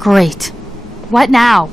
Great. What now?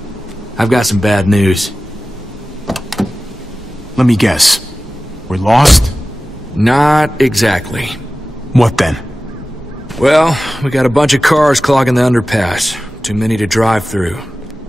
I've got some bad news. Let me guess. We're lost? Not exactly. What then? Well, we got a bunch of cars clogging the underpass. Too many to drive through.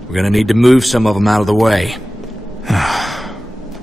We're gonna need to move some of them out of the way.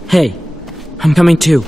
Hey, I'm coming too.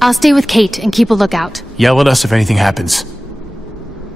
I'll stay with Kate and keep a lookout. Yell at us if anything happens.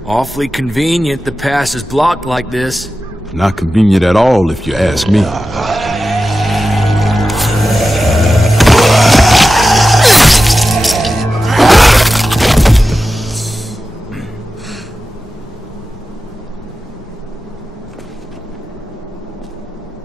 Awfully convenient the pass is blocked like this. Not convenient at all, if you ask me.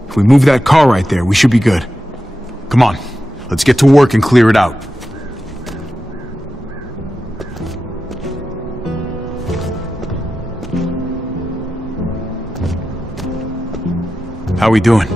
If we move that car right there, we should be good. Come on, let's get to work and clear it out. How we doing?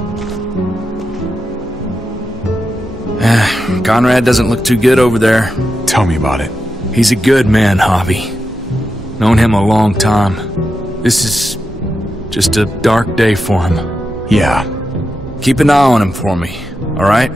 Eh, Conrad doesn't look too good over there. Tell me about it. He's a good man, Javi. Known him a long time. This is just a dark day for him. Yeah, Keep an eye on him for me, alright?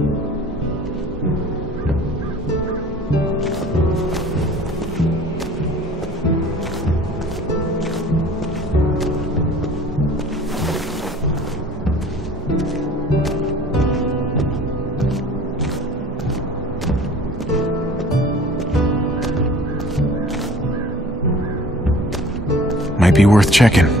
Worth checking.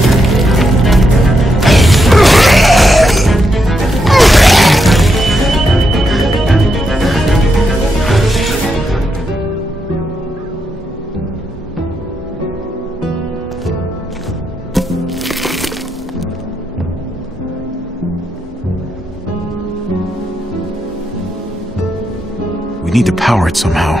Need to power it somehow.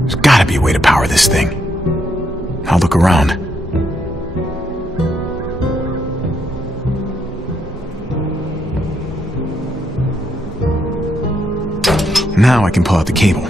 There's gotta be a way to power this thing. I'll look around. Now I can pull out the cable.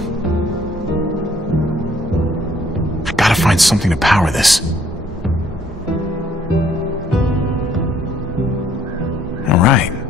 I gotta find something to power this. All right.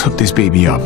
Let's hook this baby up.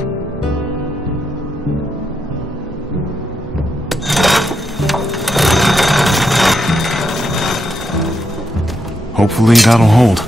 Hopefully that'll hold.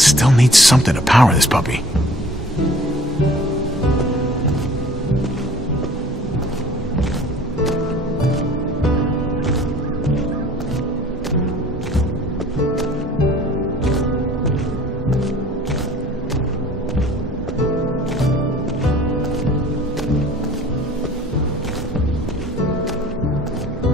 Still need something to power this puppy.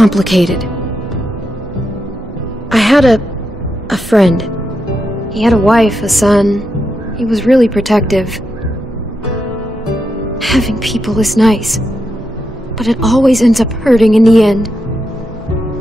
Complicated. I had a. a friend. He had a wife, a son. He was really protective. Having people is nice, but it always ends up hurting in the end.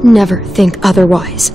Never think otherwise.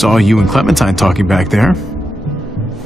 Saw you and Clementine talking back there.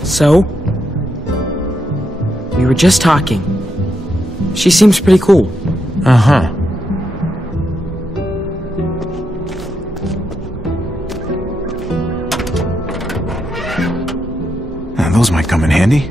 So? We were just talking. She seems pretty cool. Uh huh. Those might come in handy.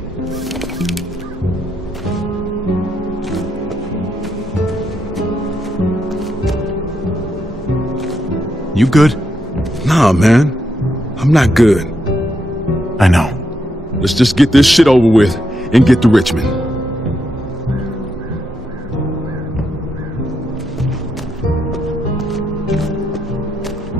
You good? Nah, man. I'm not good. I know. Let's just get this shit over with and get to Richmond.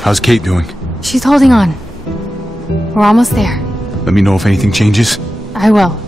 How's Kate doing? She's holding on. We're almost there. Let me know if anything changes. I will.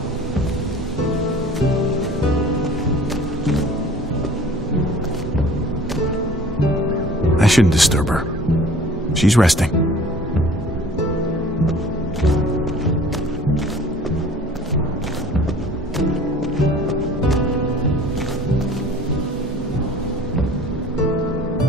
I shouldn't disturb her. She's resting.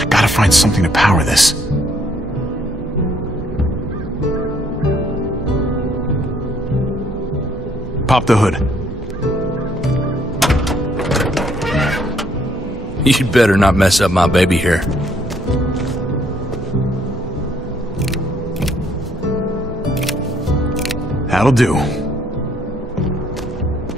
I gotta find something to power this. Pop the hood. You'd better not mess up my baby here. That'll do.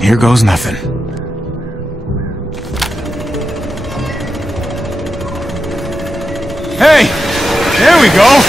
Here goes nothing. Hey! There we go!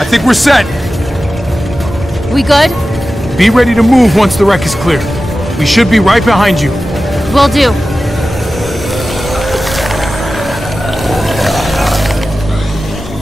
I think we're set. We good? Be ready to move once the wreck is clear. We should be right behind you. Will do.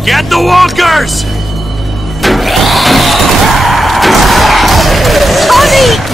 Get the walkers! Eleanor,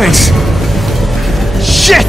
Thanks. Shit!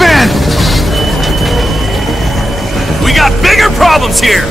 Van! We got bigger problems here!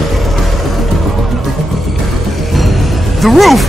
The roof!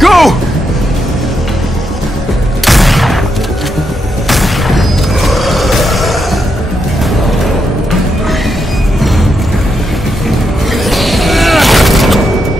Go!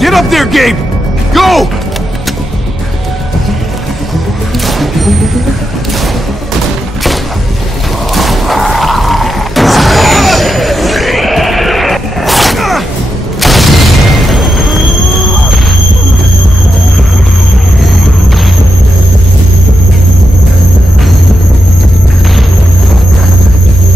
Get up there, Gabe! Go!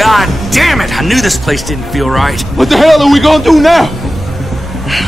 God damn it! I knew this place didn't feel right. What the hell are we gonna do now?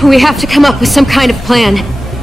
We have to come up with some kind of plan.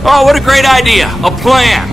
Oh, what a great idea! A plan!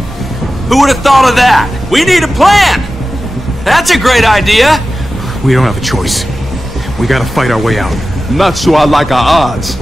Who would have thought of that? We need a plan! That's a great idea! We don't have a choice. We gotta fight our way out. Not sure I like our odds.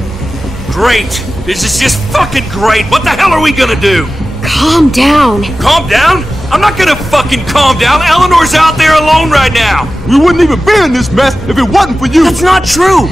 Great! This is just fucking great! What the hell are we gonna do? Calm down. Calm down? I'm not gonna fucking calm down! Eleanor's out there alone right now! We wouldn't even be in this mess if it wasn't for you. That's not true!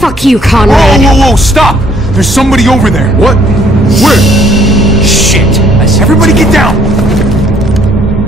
Fuck you, Whoa, Conrad. whoa, whoa, whoa, stop! There's somebody over there. What? Where? Shit! I said Everybody get down!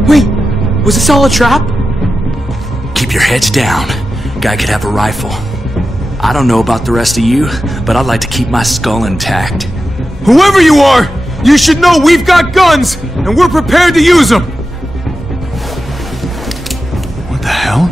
Wait, was this all a trap? Keep your heads down. Guy could have a rifle. I don't know about the rest of you, but I'd like to keep my skull intact. Whoever you are, you should know we've got guns, and we're prepared to use them! What the hell?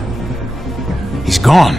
He's gone.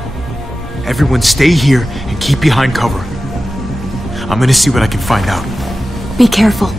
Everyone stay here and keep behind cover. I'm gonna see what I can find out. Be careful.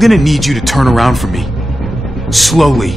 Gonna need you to turn around for me. Slowly.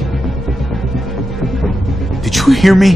Did you hear me?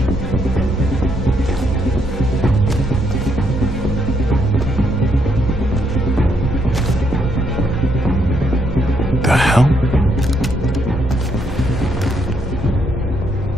The hell?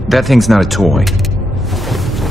That thing's not a toy.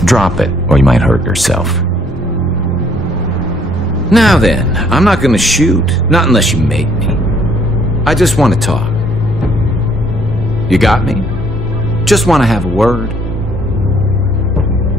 Drop it, or you might hurt yourself. Now then, I'm not gonna shoot. Not unless you make me. I just want to talk. You got me? Just want to have a word.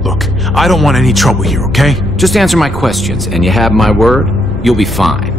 Look, I don't want any trouble here, okay? Just answer my questions, and you have my word, you'll be fine.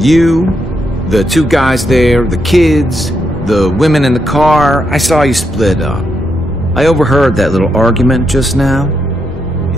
You, the two guys there, the kids, the women in the car, I saw you split up. I overheard that little argument just now.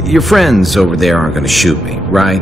Your friends over there aren't gonna shoot me, right?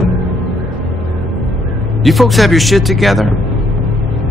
You folks have your shit together?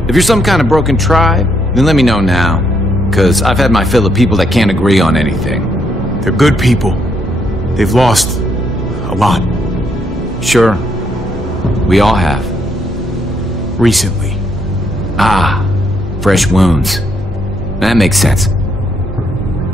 If you're some kind of broken tribe, then let me know now. Cause I've had my fill of people that can't agree on anything. They're good people. They've lost a lot Sure, we all have. recently. Ah, fresh wounds. That makes sense.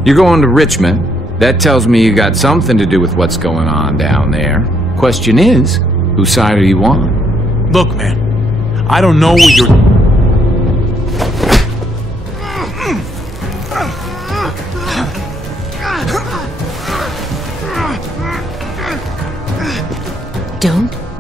You're going to Richmond. That tells me you got something to do with what's going on down there. Question is, whose side are you on? Look, man, I don't know what you're.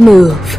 Move.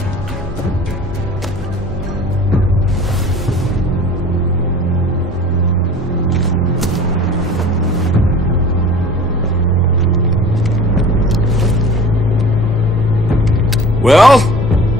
Well,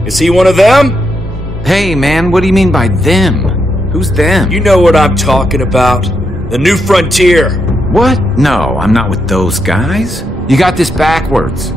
is he one of them? Hey, man, what do you mean by them? Who's them? You know what I'm talking about. The new frontier. What? No, I'm not with those guys. You got this backwards.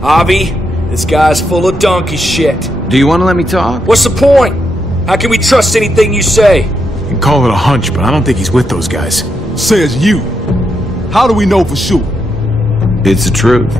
Javi, this guy's full of donkey shit. Do you want to let me talk? What's the point? How can we trust anything you say? You can call it a hunch, but I don't think he's with those guys. Says you. How do we know for sure? It's the truth.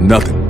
Nothing.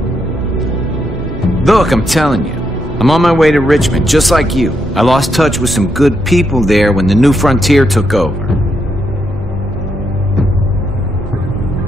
Look, I'm telling you. I'm on my way to Richmond, just like you. I lost touch with some good people there when the new frontier took over.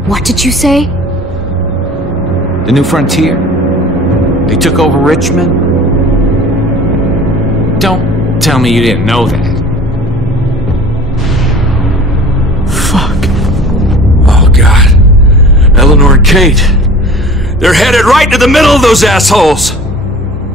What did you say? The new frontier. They took over Richmond. Don't tell me you didn't know that. Fuck. Oh, God. Eleanor and Kate. They're headed right into the middle of those assholes.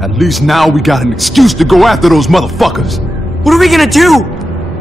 At least now we got an excuse to go after those motherfuckers. What are we gonna do?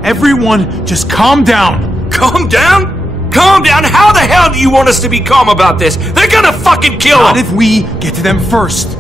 Everyone, just calm down. Calm down? Calm down? How the hell do you want us to be calm about this? They're gonna fucking kill Not him! if we get to them first.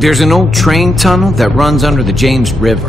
There's an old train tunnel that runs under the James River.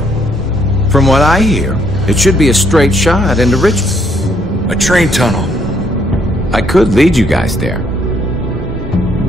From what I hear, it should be a straight shot into Richmond. A train tunnel. I could lead you guys there.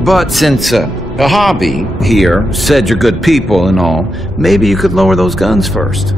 But since uh, a hobby here said you're good people and all, maybe you could lower those guns first.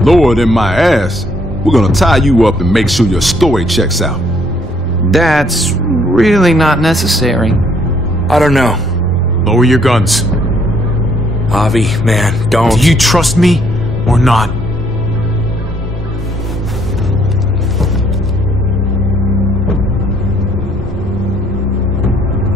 Lower than my ass. We're gonna tie you up and make sure your story checks out. That's really not necessary. I don't know. Lower your guns. Javi, man, don't. Do you trust me or not?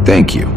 Thank you.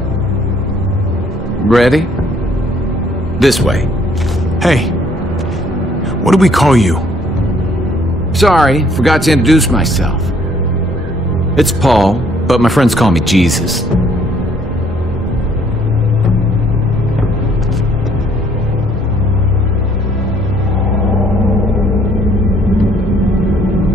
Ready? This way. Hey, what do we call you? Sorry, forgot to introduce myself. It's Paul, but my friends call me Jesus.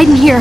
Hide in here.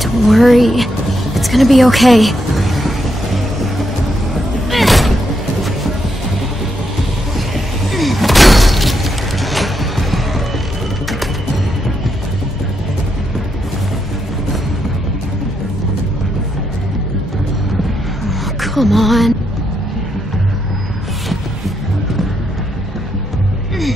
Don't worry. It's gonna be okay.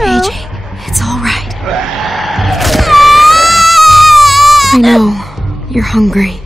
AJ. It's all right. I know. You're hungry.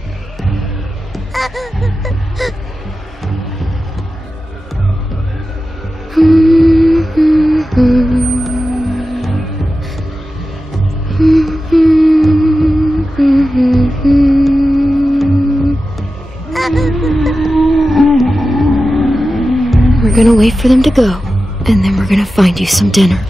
We're gonna wait for them to go, and then we're gonna find you some dinner.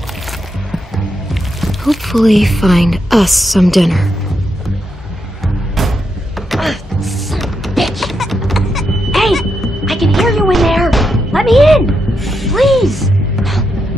Find us some dinner. Hey, I can hear you in there. Let me in, please.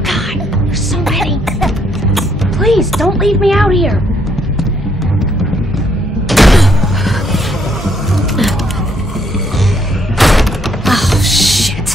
God, there's so. Please, don't leave me out here. Oh, shit.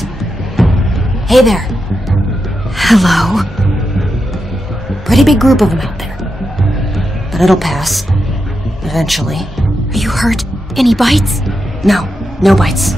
Hey there. Hello. Pretty big group of them out there. But it'll pass. Eventually. Are you hurt? Any bites? No, no bites.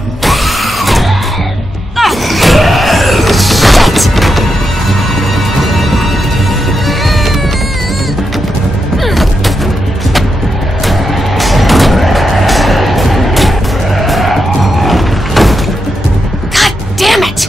God damn it!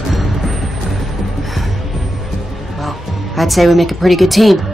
Well, I'd say we make a pretty good team.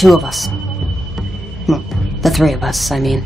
Two of us. Well, the three of us, I mean.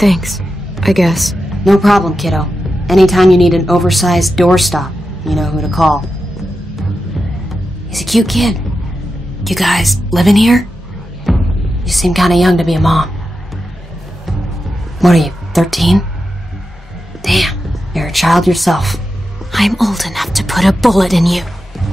Thanks, I guess. No problem, kiddo. Anytime you need an oversized doorstop, you know who to call. He's a cute kid. You guys living here? You seem kinda young to be a mom. What are you, 13? Damn, you're a child yourself. I'm old enough to put a bullet in you.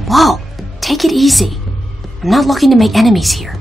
Whoa, take it easy. I'm not looking to make enemies here.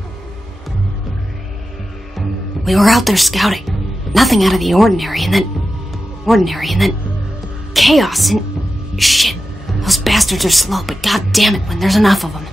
We were out there scouting. Nothing out of the ordinary, and then. Ordinary, and then. Chaos, and. Shit. Those bastards are slow, but god damn it when there's enough of them.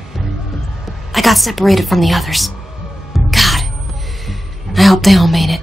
I got separated from the others. God. I hope they all made it.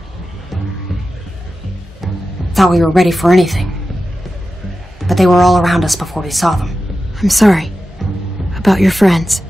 Thought we were ready for anything. But they were all around us before we saw them. I'm sorry. About your friends.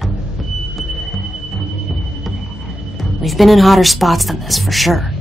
We've been in hotter spots than this, for sure.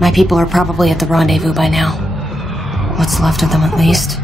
My people are probably at the rendezvous by now. What's left of them, at least.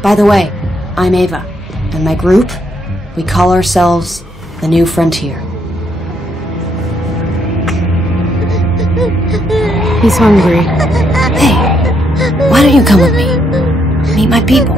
By the way, I'm Ava, and my group, we call ourselves the New Frontier. He's hungry. Hey, why don't you come with me? Meet my people.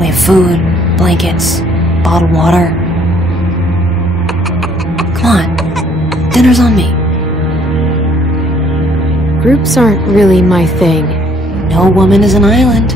We have food, blankets, bottled water. Come on, dinner's on me. Groups aren't really my thing. No woman is an island.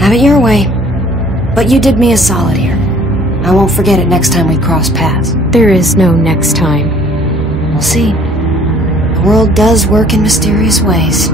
Have it your way. But you did me a solid here. I won't forget it next time we cross paths. There is no next time. We'll see. The world does work in mysterious ways.